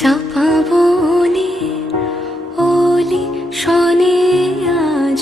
চাপা বনে ওলি সনে আজ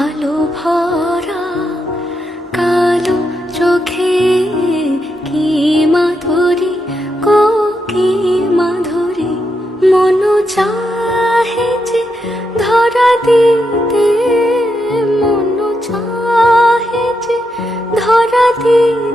আলো ভরা কালো চোখে কি মাধুরী কো মাধুরী? মন চাহে যে ধরা দিতে, মন চাহে যে ধরা দিতে।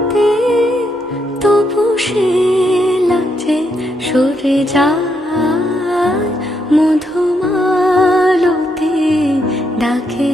সরে যায় মধুমালতে ডাকে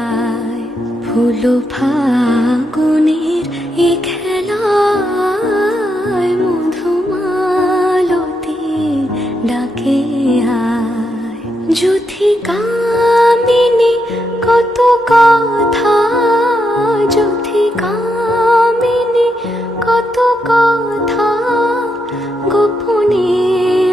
আয় ফুল ফাগুনের এ খেলায় মধুমালতে ডাকে আয় যুথি কামিনী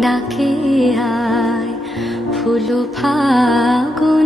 ডাকে আয় ফুল ফাগুনের